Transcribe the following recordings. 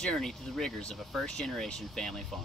journey through the rigors of a first generation family farm.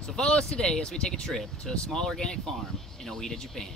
So follow us today as we take a trip to a small organic farm in Oita, Japan.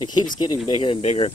It keeps getting bigger and bigger.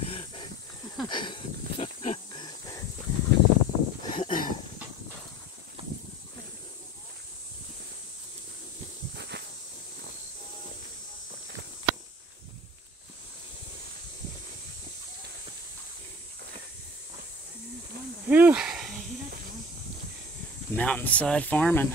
Mountainside farming.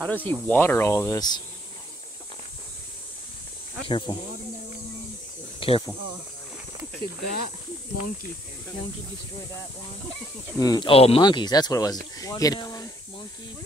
How does he water all this? Careful. Careful. Oh, see that monkey. Monkey destroyed that one. Mm. Oh, monkeys. That's what it was. He had,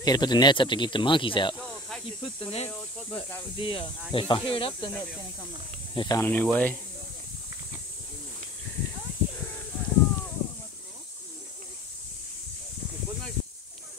he had to put the nets up to keep the monkeys out. He put the net, but the uh, They he found, teared up the net's gonna come up. they found a new way.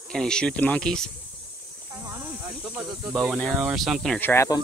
Can he shoot the monkeys? No, I don't think so. Bow and arrow or something, or trap them?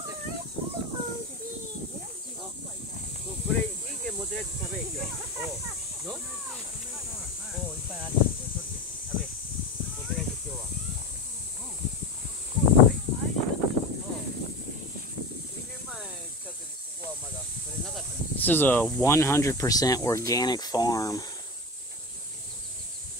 This is a 100% organic farm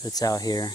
that's out here.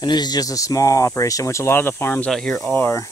And this is just a small operation, which a lot of the farms out here are.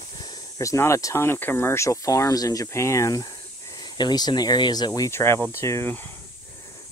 There's not a ton of commercial farms in Japan, at least in the areas that we traveled to.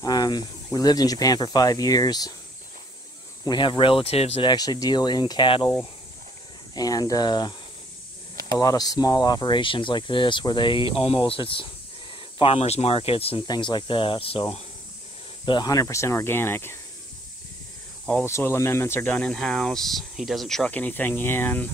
Um, we lived in Japan for five years. We have relatives that actually deal in cattle and uh, a lot of small operations like this where they almost, it's farmers markets and things like that. So, the 100% organic. All the soil amendments are done in house. He doesn't truck anything in.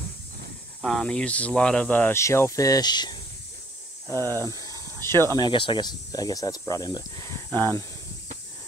Um, he uses a lot of uh, shellfish uh, show. I mean, I guess I guess I guess that's brought in, but um,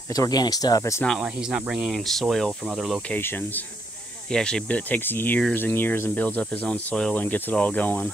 it's organic stuff. It's not like he's not bringing in soil from other locations. He actually it takes years and years and builds up his own soil and gets it all going.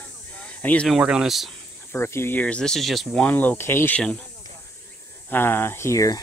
And he's been working on this for a few years. This is just one location uh, here,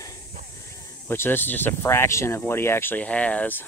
which this is just a fraction of what he actually has.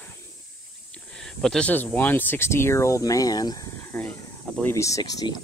But this is one 60 year old man, right? I believe he's 60,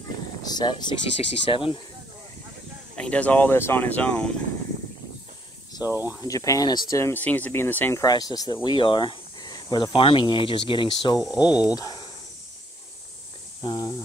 60, 67. And he does all this on his own. So Japan is still, seems to be in the same crisis that we are, where the farming age is getting so old, uh,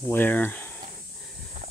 where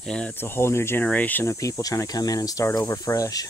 yeah, it's a whole new generation of people trying to come in and start over fresh.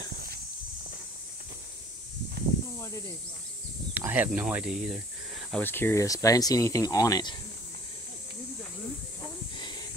what it is. I have no idea either. I was curious, but I didn't see anything on it.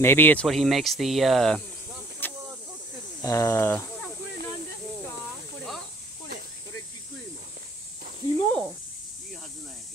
Maybe it's what he makes the uh, uh,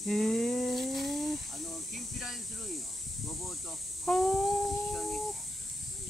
へえどあのきんぴらにするんよごぼうとは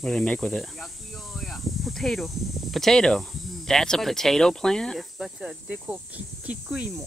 what do they make with it? 薬用や potato Potato. That's a But it- potato plant. yes but uh, they call き菊芋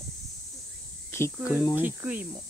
Kikuimoy. 菊芋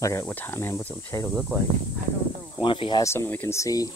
Look at what time, man. What's a potato look like? I don't know I wonder if he has something we can see.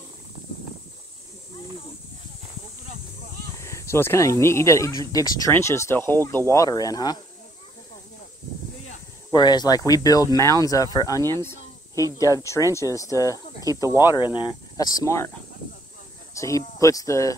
So it's kind of neat. He, did, he digs trenches to hold the water in, huh? Whereas, like, we build mounds up for onions, he dug trenches to keep the water in there. That's smart. So he puts the.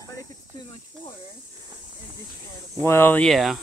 Well, yeah.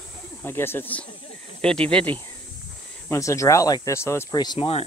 I guess it's 50 50. When it's a drought like this, though, it's pretty smart.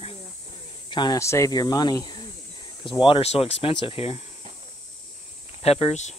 Trying to save your money because water's so expensive here. Peppers.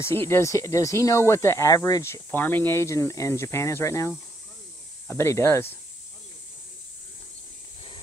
Does he does he, does he know what the average farming age in, in Japan is right now? I bet he does.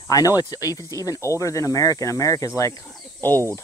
I know it's if it's even older than America. and America's like old.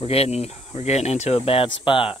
We're getting we're getting into a bad spot.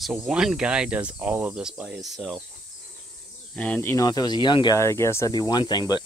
So one guy does all of this by himself. And you know, if it was a young guy, I guess that'd be one thing, but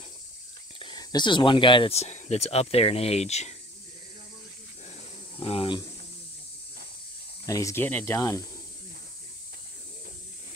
this is one guy that's that's up there in age. Um, and he's getting it done.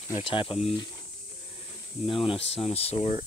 Another type of melon of some sort.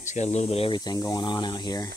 He's got a little bit of everything going on out here.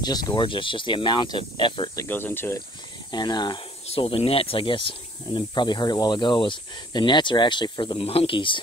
Just gorgeous, just the amount of effort that goes into it. And uh, so the nets, I guess, and you probably heard it a while ago, was the nets are actually for the monkeys.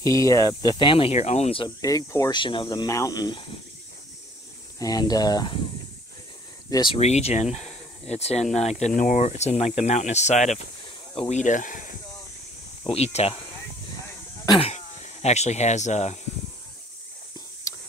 He, uh, the family here owns a big portion of the mountain, and uh, this region, it's in like the nor, it's in like the mountainous side of Oita, Oita. actually has uh,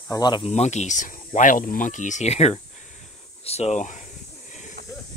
a lot of monkeys, wild monkeys here. So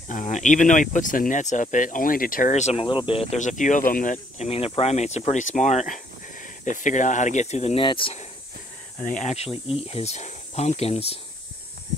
uh, even though he puts the nets up, it only deters them a little bit. There's a few of them that, I mean, they're primates. They're pretty smart. They've figured out how to get through the nets, and they actually eat his pumpkins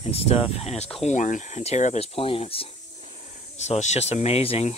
and stuff and his corn and tear up his plants. So it's just amazing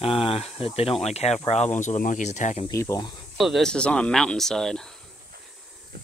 uh, that they don't like have problems with the monkeys attacking people. All of this is on a mountainside.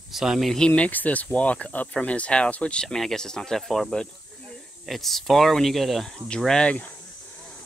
So I mean, he makes this walk up from his house, which I mean, I guess it's not that far, but it's far when you gotta drag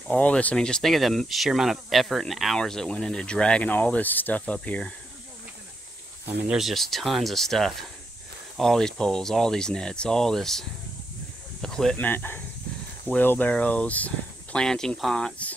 all this. I mean, just think of the sheer amount of effort and hours that went into dragging all this stuff up here. I mean, there's just tons of stuff. All these poles, all these nets, all this equipment, wheelbarrows, planting pots,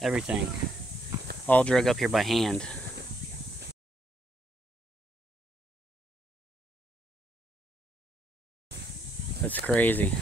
everything. All drug up here by hand. That's crazy.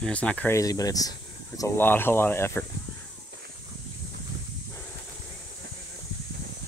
And it's not crazy, but it's it's a lot, a lot of effort.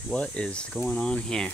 What is going on here?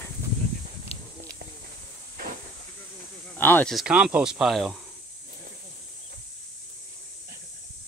Oh, it's his compost pile.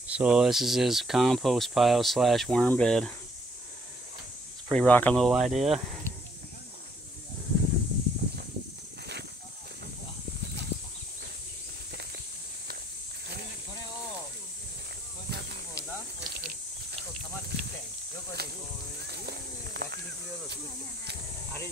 So this is his compost pile slash worm bed. It's a pretty rocking little idea.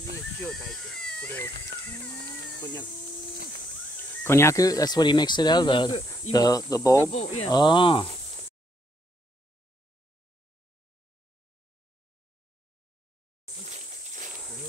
に塩を炊いてこれをこんにゃく Konyaku, that's what he mixed it out of, the, the, the bulb? The bulb, yeah. Oh.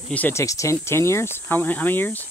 You said it takes 10, 10 years? How, many- how many years?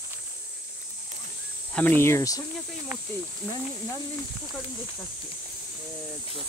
How many years? こんにゃく芋って何何年かかるんでしたっけえーっと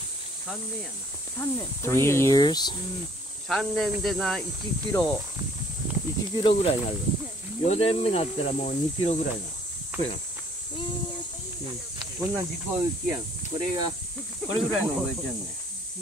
3年やな三年 Three years. 3年でな1キロ1キロぐらいになる4年目になったらもう2キロぐらいになるこれやん、うん、こんなん自己雪やん。これがこれぐらいの植えてんね。ん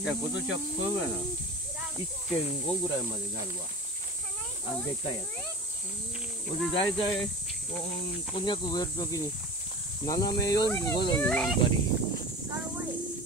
じゃあ今年はこれぐらいなの。1.5ぐらいまでなるわ。あのでっかいやつ。ほんで大体こんこんにゃく植えるときに斜め45度に4針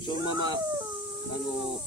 そのままあの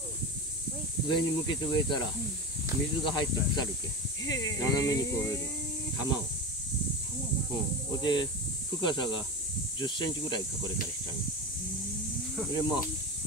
上に向けて植えたら水が入って腐るけ斜めにこう植える玉をうん。で深さが10センチぐらいかこれから下にでまあ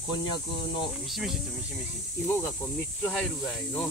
こんにゃくのミシミシってミシミシ。芋がこう3つ入るぐらいの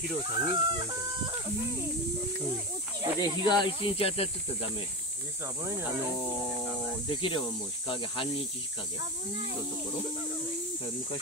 広さに植えてる、うん、で日が1日当たってたらダメ。あのー、できればもう日陰半日日陰のところ 昔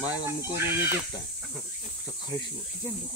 前が向こうで植えてったんやそしたら彼氏も全部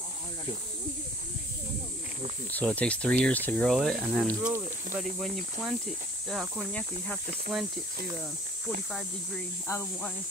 So it takes three years to grow it, and then grow it, but it- when you plant it, uh, konjaku, you have to slant it to uh, 45 degree. Otherwise,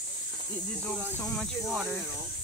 it dissolves so much water,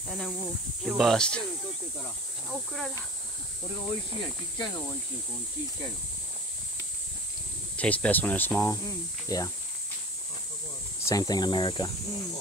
and it will kill. it. bust. 取ってからあオクラだ。これが美味しいんやちっちゃいのが美味しいこのちっちゃいの Tastes best when they're small. Mm. Yeah. Same thing in America. Mm.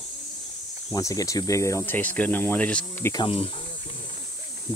once they get too big, they don't taste good no more. They just become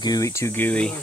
gooey, too gooey.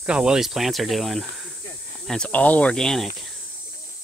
Look how well these plants are doing. And it's all organic.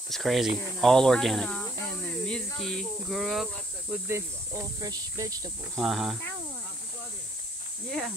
It's crazy. All organic. And uh, Mizuki grew up with this all fresh vegetables. Uh huh. Yeah.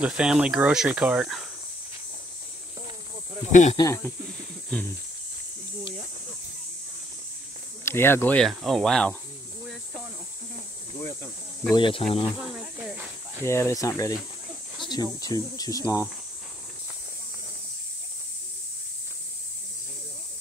The family grocery cart. Goya. yeah, Goya. Oh, wow. Goya Tono. Goya Tano. Yeah, but it's not ready. It's too too too small.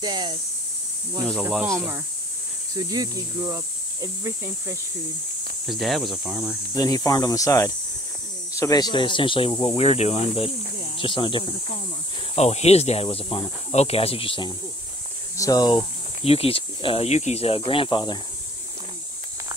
Dad was a the farmer. So Yuki grew up everything fresh food. His dad was a farmer. Then he farmed on the side. So basically, essentially, what we're doing, but just on a different. Oh, his dad was a farmer. Okay, I see what you're saying. So Yuki's uh, Yuki's uh, grandfather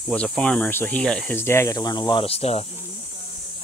was a farmer, so he got his dad got to learn a lot of stuff.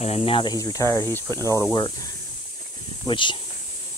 And then now that he's retired, he's putting it all to work. Which,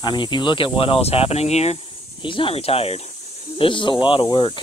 I mean, if you look at what all's happening here, he's not retired. This is a lot of work.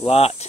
Lot.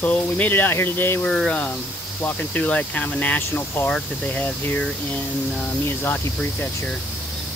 So we made it out here today. We're um, walking through like kind of a national park that they have here in uh, Miyazaki Prefecture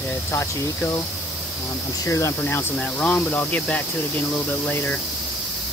at Tachiko. Um, I'm sure that I'm pronouncing that wrong, but I'll get back to it again a little bit later.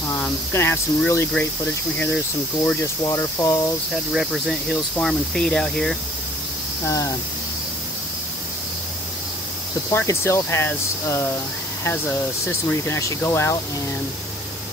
Um, gonna have some really great footage from here. There's some gorgeous waterfalls. Had to represent Hills Farm and Feed out here. Uh, the park itself has uh, has a system where you can actually go out and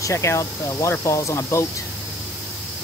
check out uh, waterfalls on a boat.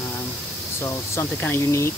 Um, so something kind of unique.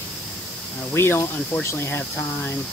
Uh, we don't unfortunately have time.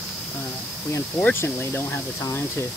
We unfortunately don't have the time to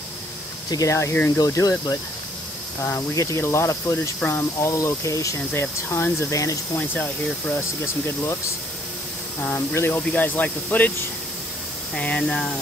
to get out here and go do it, but uh, we get to get a lot of footage from all the locations. They have tons of vantage points out here for us to get some good looks. Um, really hope you guys like the footage, and uh,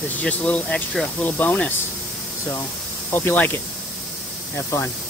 this is just a little extra, little bonus. So hope you like it. Have fun.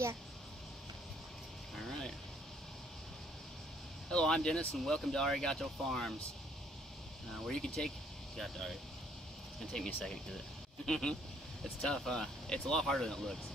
Yeah. All right. Hello, I'm Dennis, and welcome to Arigato Farms, uh, where you can take. God, Ari, it's gonna take me a second because it, it's tough, huh? It's a lot harder than it looks.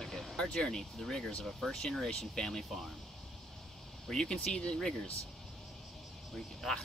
Okay. Our journey through the rigors of a first-generation family farm, where you can see the rigors. Where you can, ah,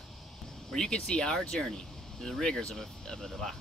where you can see our journey through the rigors of a of a. Ah.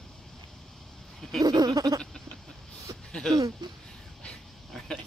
All right.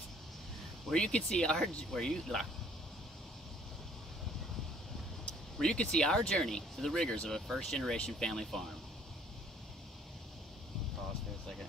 Where you can see our where you where you can see our journey through the rigors of a first generation family farm. Pause for a second.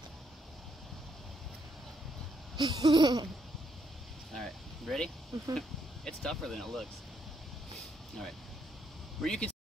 All right, ready? Mhm. it's tougher than it looks. All right, where you can